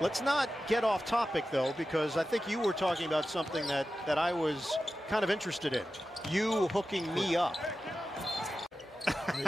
Let's not get off topic though, because I think you were talking about something that that I was kind of interested in. You hooking me up.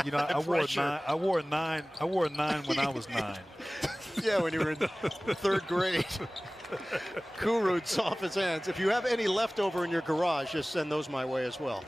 You know, I wore a nine. I wore a nine. I wore a nine when I was nine. yeah, when you were in third grade. Kurucs off his hands. If you have any leftover in your garage, just send those my way as well.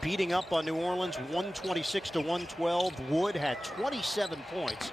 Beating up on New Orleans, 126 to 112. Wood had 27 points.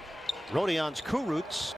Rodions Kurucs.